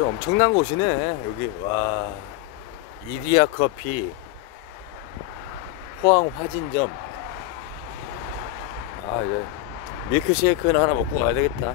엄청난 곳이네 여기. 와 이디야 커피 포항 화진점. 아 이제 밀크쉐이크는 하나 먹고 가야 되겠다.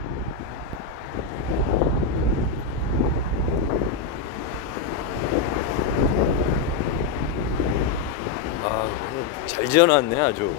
아 오늘 잘 지어놨네 아주.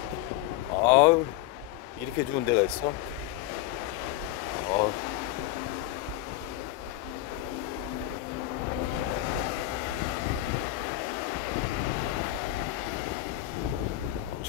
아우 이렇게 좋은 데가 있어? 어.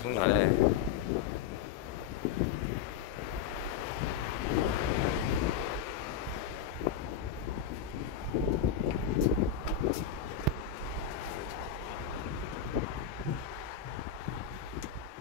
엄청나네.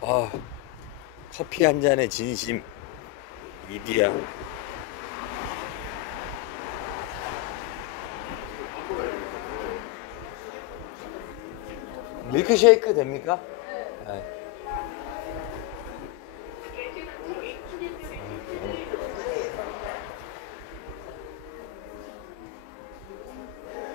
아, 커피 한 잔의 진심. 이디야. 밀크쉐이크 됩니까? 네.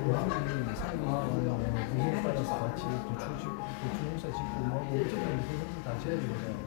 지금 한국이 상하고 공공받아서 같이 도출식 도출공사 짓고 뭐 어쩌면 그런 다 지어야 되잖아요.